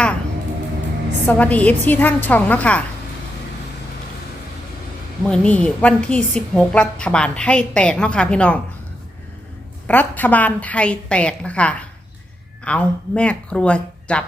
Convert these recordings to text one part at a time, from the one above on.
ค่ะ สวัสดี FC ทั้งช่องเนาะค่ะเมื่อนี้วันที่ 16 รัฐบาลไทยแตกเนาะค่ะพี่น้อง รัฐบาลไทยแตกนะคะ เอาแม่ครัวจับ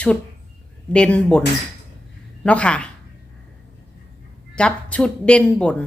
ชุดเด่นบนเนาะค่ะ จับชุดเด่นบน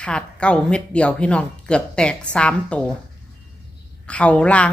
ขาดเก้าเม็ดเดียวพี่น้องเกือบแตกสามโตวเข่าลาง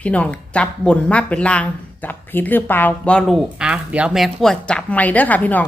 พี่น้องจับบนมาเป็นลาง จับผิดหรือเปล่าบอลูอะเดี๋ยวแม่ขั้วจับไม่เด้อค่ะพี่น้อง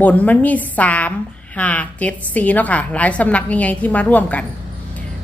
บนมันมีสามห้าเจ็ดสี่เนาะค่ะ หลายสำนักยังไงที่มาร่วมกัน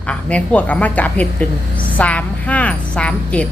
อะแม่ขั้วกับมาจับเพชรตึงสามห้าสามเจ็ด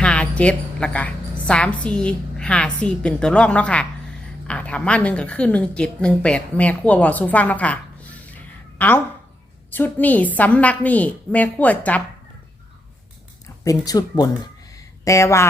ห้าเจ็ดล้วก็สามสี่ห้าสี่เป็นตัวร่องเนาะค่ะอะถามมาหนึ่งก็คือหนึ่งเจ็ดหนึ่งแปดแม่ขั้วบอกสู้ฟังเนาะค่ะ เอาชุดนี้สำนักนี่แม่ขั้วจับ เป็นชุดบน แต่ว่า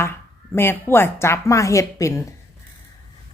แม่ขั้วจับมาเฮ็ดเป็น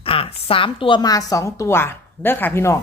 อะสามตัวมาสองตัวเด้อค่ะพี่น้อง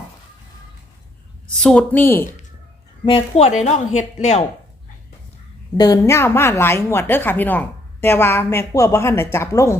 สูตรนี่แม่ขั้วได้ล่องเฮ็ดแล้วเดินย่าวมาหลายงวดเด้อค่ะพี่น้อง แต่ว่าแม่ขั้วบ่ทันได้จับลง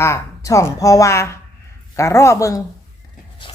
อะช่องพอว่าก็รอเบิง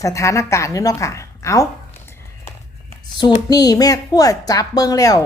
สถานการณ์อยู่เนาะค่ะ เอาสูตรนี่แม่ขั้วจับเบิงแล้ว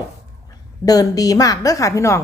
เดินดีมากเด้อค่ะพี่น้อง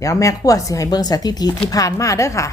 เดี๋ยวแม่ครัวสิให้เบิ่งสถิติที่ผ่านมาเด้อค่ะ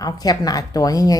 เอาแคปหน้าจอยังไง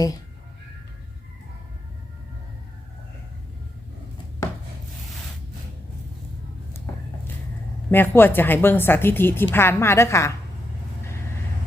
แม่ครัวจะให้เบิ่งสถิติที่ผ่านมาเด้อค่ะ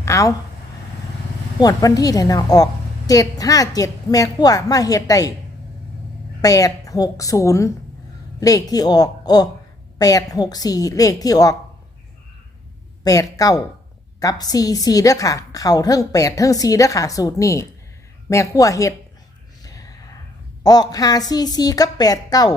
เอาหวดวันที่ไหนนะออกเจ็ดห้าเจ็ดแม่ครัวมาเฮ็ดได้แปดหกศูนย์เลขที่ออก โอ้แปดหกสี่เลขที่ออก แปดเก้ากับสี่สี่เด้อค่ะ เข่าเทิงแปดเทิงสี่เด้อค่ะ สูตรนี่แม่ครัวเฮ็ด ออกหาซีซีกับแปดเก้า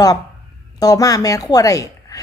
รอบต่อมาแม่ครัวได้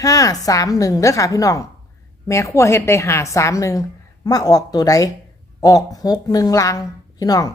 ห้าสามหนึ่งเด้อค่ะ พี่น้อง แม่ครัวเฮ็ดได้หาสามหนึ่งมาออกตัวใดออกหกหนึ่งลังพี่น้อง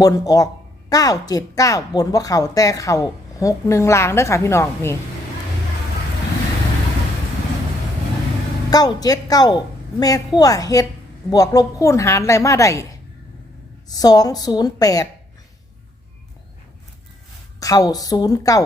บนออกเก้าเจ็ดเก้าบนว่าเข่าแต่เข่าหกหนึ่งลางเด้อค่ะพี่น้องนี่ เก้าเจ็ดเก้าแม่ขั้วเฮ็ดบวกลบคูณหารอะไรมาได้สองศูนย์แปดเข่าศูนย์เก้า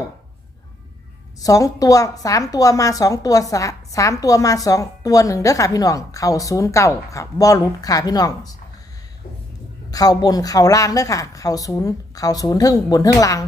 สองตัวสามตัวมาสองตัวสาสามตัวมาสองตัวหนึ่งเด้อค่ะพี่น้อง เข่าศูนย์เก้าค่ะบอลุดค่ะพี่น้อง เข่าบนเข่าล่างเด้อค่ะ เข่าศูนย์เข่าศูนย์ทึ่งบนทึ่งล่าง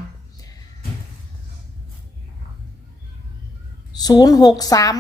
ศูนย์หกสาม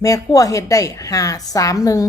แม่ขั้วเฮ็ดได้หาสามหนึ่ง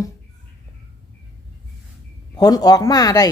ผลออกมาได้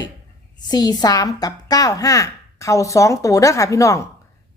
สี่สามกับเก้าห้าเข่าสองตัวเด้อค่ะพี่น้อง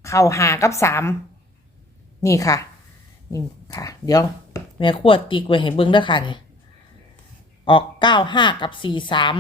เข่าหากับสามนี่ค่ะ นี่ค่ะ เดี๋ยว แม่ขั้วติ๊กไว้ให้เบิ้งเด้อค่ะนี่ออกเก้าห้ากับสี่สาม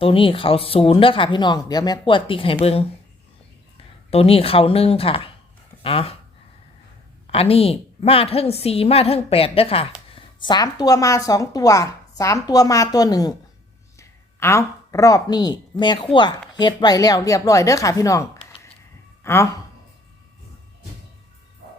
ตัวนี้เข่าศูนย์เด้อค่ะพี่น้อง เดี๋ยวแม่ขั้วติ๊กให้เบิงตัวนี้เข่าหนึ่งค่ะอะ อันนี้มาเทั้งสี่มาเทั้งแปดเด้อค่ะสามตัวมาสองตัวสามตัวมาตัวหนึ่งเอารอบนี้แม่ขั้วเฮ็ดไว้แล้วเรียบร้อยเด้อค่ะพี่น้องเอา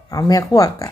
เอาแม่ขั้วกะ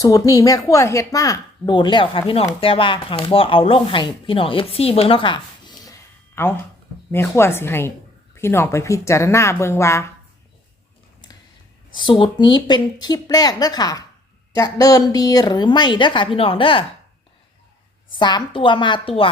สูตรนี้แม่ขั้วเฮ็ดมาโดนแล้วค่ะพี่น้องแต่ว่าหังบอเอาลงให้พี่น้องเอฟซีเบิ่งเนาะค่ะ เอาแม่ขั้วสิให้พี่น้องไปพิจารณาเบิ้งว่า สูตรนี้เป็นคลิปแรกเด้อค่ะ จะเดินดีหรือไม่เด้อค่ะ พี่น้องเด้อสามตัวมาตัว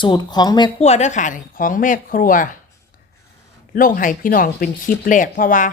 สูตรของแม่ครัวเด้อค่ะของแม่ครัวลงให้พี่น้องเป็นคลิปแรกเพราะว่า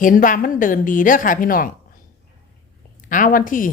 เห็นว่ามันเดินดีเด้อค่ะ พี่น้องอ้าววันที่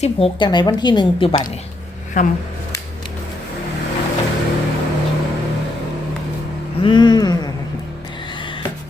สิบหกจากไหนวันที่หนึ่งติวบัตเนี่ยทำอืม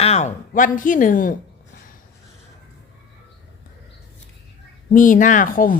อ้าว วันที่หนึ่ง มีหน้าคม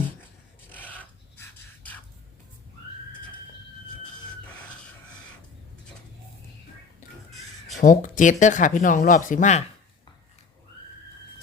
หกเจ็ดเด้อค่ะ พี่น้องรอบสิมา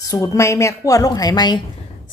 สูตรไม่แม่ขั้วลงไหไม่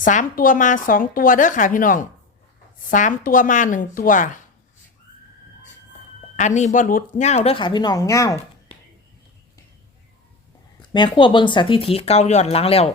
สามตัวมาสองตัวเด้อค่ะ พี่น้องสามตัวมาหนึ่งตัว อันนี้บอลุดเง่าเด้อค่ะ พี่น้องเง่า ม่ขั้วเบิงสถิติเก้ายอดล้างแล้ว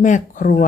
แม่ครัว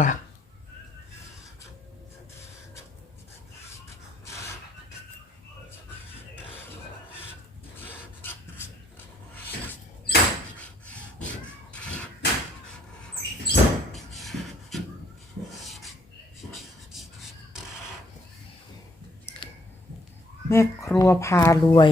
ม่ครัวพารวย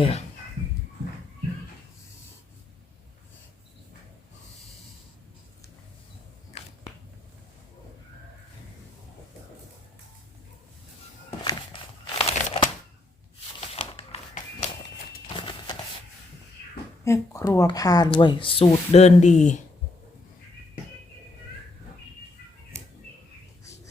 แม่ครัวพารวย สูตรเดินดี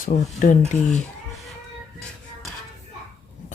สูตรเดินดี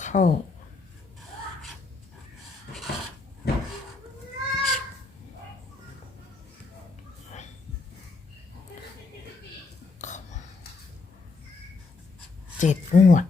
เข้า เจ็ดงวด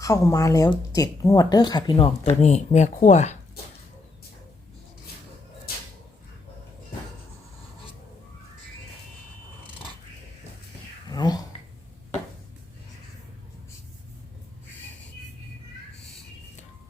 เข้ามาแล้วเจ็ดงวดเด้อค่ะพี่น้องตัวนี้เมียขั้ว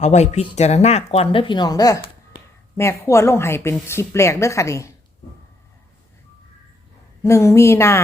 เอาไว้พิจารณาก่อนเด้อพี่น้องเด้อแม่ขั้วลงไห้เป็นคลิปแรกเด้อค่ะนี่หนึ่งมีนา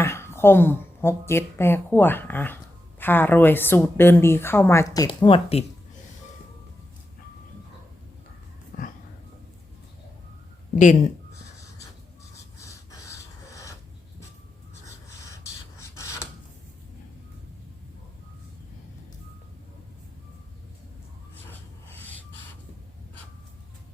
คมหกเจ็ดแม่ขั้วอะพารวยสูตรเดินดีเข้ามาเจ็ดงวดติด เด่น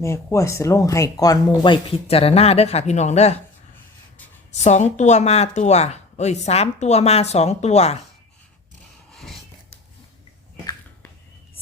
แม่ขั้วสลงให้ก่อนมูไว้พิจารณาเด้อค่ะ พี่น้องเด้อสองตัวมาตัว เอ้ยสามตัวมาสองตัว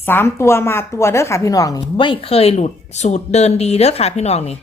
สามตัวมาตัวเด้อค่ะพี่น้องนี่ไม่เคยหลุดสูตรเดินดีเด้อค่ะพี่น้องนี่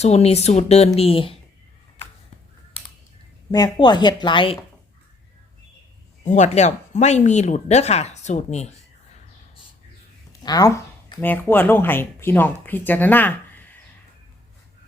สูตรนี้สูตรเดินดี แม่ขั้วเฮ็ดไรงวดแล้วไม่มีหลุดเด้อค่ะ สูตรนี้เอา แม่ขั้วลงให้พี่น้องพิจารณา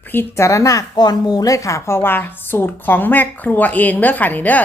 พิจารณาก่อนมูเลยค่ะ เพราะว่าสูตรของแม่ครัวเองเด้อค่ะนี่เด้อ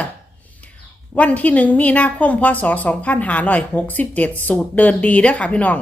วันที่หนึ่งมีนาคมพศสองพันหาร้อยหกสิบเจ็ดสูตรเดินดีเด้อค่ะ พี่น้อง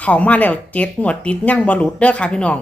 เขามาแล้วเจ็ดหวดติดยั่งบอลุดเด้อค่ะพี่น้อง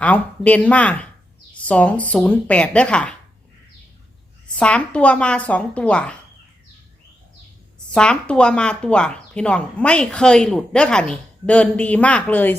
เอาเดนมาสองศูนย์แปดเด้อค่ะสามตัวมาสองตัว สามตัวมาตัว พี่น้องไม่เคยหลุดเด้อค่ะนี่ เดินดีมากเลย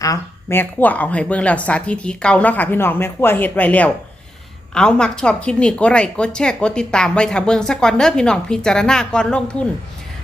เอาแม่ขั้วเอาให้เบิ่งแล้วสาธิตีเก่าเนาะค่ะ พี่น้องแม่ขั้วเฮ็ดไว้แล้ว เอามักชอบคลิปนี้ก็ไลค์กดแชร์กดติดตามไว้ถ้าเบิ่งสักก่อนเด้อพี่น้องพิจารณาก่อนลงทุน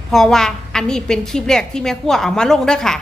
เพราะว่าอันนี้เป็นคลิปแรกที่แม่ขั้วเอามาลงเด้อค่ะ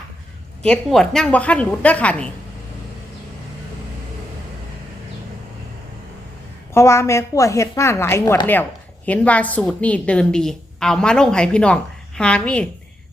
เก็ดงวดยังบ่คันหลุดเด้อค่ะนี่เพราะว่าแม่ขั้วเฮ็ดมาหลายงวดแล้ว เห็นว่าสูตรนี่เดินดี เอามาลงให้พี่น้อง หามี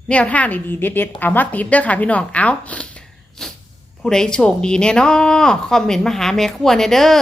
แนวทางดีๆเด็ดๆเอามาติดเด้อค่ะ พี่น้องเอาผู้ใดโชคดีแน่นอคอมเมนต์มาหาแม่ขั้วแน่เด้อ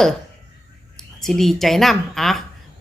สิดีใจนำอะ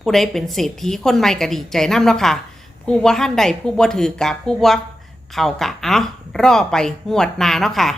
ผู้ใดเป็นเศรษฐีคนใหม่ก็ดีใจนำเนาะค่ะ ผู้ว่าท่านใดผู้บ่ถือกับผู้ว่าเข่ากะเอารอไปงวดนาเนาะค่ะ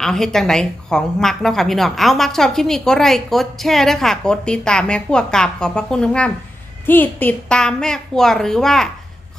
เอาเฮ็ดจังไดของมักเนาะค่ะพี่น้องเอามักชอบคลิปนี้ก็ไลค์กดแชร์ด้วยค่ะ กดติดตามแม่ครัวกราบขอบพระคุณงามๆ ที่ติดตามแม่ครัวหรือว่า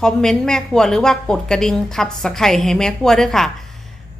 คอมเมนต์แม่ครัวหรือว่ากดกระดิ่งทับสไครให้แม่ครัวด้วยค่ะ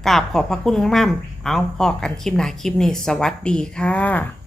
กราบขอบพระคุณมามๆเอาพอกันคลิปหน้าคลิปนี้สวัสดีค่ะ